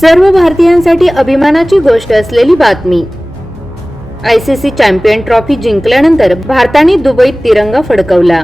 सर्व भारतीयांसाठी अभिमानाची गोष्ट असलेली बातमी. आयसीसी चॅम्पियन ट्रॉफी जिंकल्यानंतर भारताने दुबईत तिरंगा फडकवला.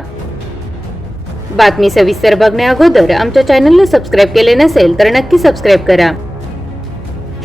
बातमी सविस्तर बघण्या अगोदर आमच्या चॅनलला सबस्क्राईब केले नसेल तर नक्की सबस्क्राईब करा.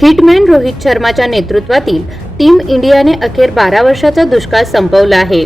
हिटमॅन रोहित शर्माच्या नेतृत्वातील टीम इंडियाने अखेर बारा वर्षाचा दुष्काळ संपवला आहे.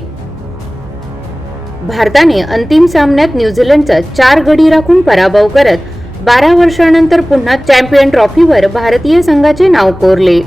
भारताने अंतिम सामन्यात न्यूझीलंडचा चार गडी राखून पराभव करत बारा वर्षानंतर पुन्हा चॅम्पियन ट्रॉफीवर भारतीय संघाचे नाव कोरले.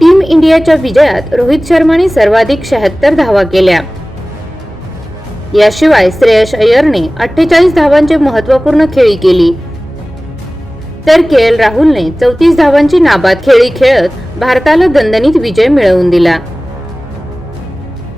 टीम इंडियाच्या विजयात रोहित शर्माने सर्वाधिक शहात्तर धावा केल्या. याशिवाय श्रेयस अय्यरने अठ्ठेचाळीस धावांची महत्त्वपूर्ण खेळी केली. तर के एल राहुलने चौतीस धावांची नाबाद खेळी खेळत भारताला दणदणीत विजय मिळवून दिला.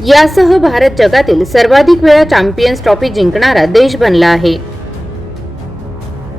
यासह भारत जगातील सर्वाधिक वेळा चॅम्पियन्स ट्रॉफी जिंकणारा देश बनला आहे.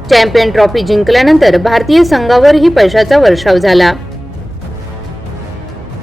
चॅम्पियन ट्रॉफी जिंकल्यानंतर भारतीय संघावरही पैशाचा वर्षाव झाला.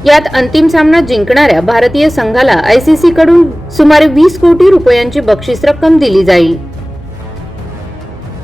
यात अंतिम सामना जिंकणाऱ्या भारतीय संघाला आयसीसी कडून सुमारे वीस कोटी रुपयांची बक्षीस रक्कम दिली जाईल.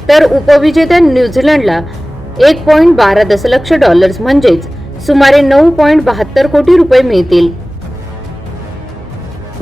तर उपविजेत्या न्यूझीलंडला एक पॉइंट बारा दशलक्ष डॉलर्स म्हणजेच सुमारे नऊ पॉइंट बहात्तर कोटी रुपये मिळतील.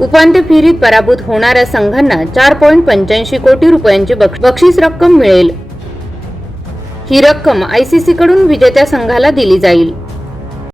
उपांत्य फेरीत पराभूत होणाऱ्या संघांना चार पॉइंट पंच्याऐंशी कोटी रुपयांची बक्षीस रक्कम मिळेल. ही रक्कम आयसीसीकडून विजेत्या संघाला दिली जाईल.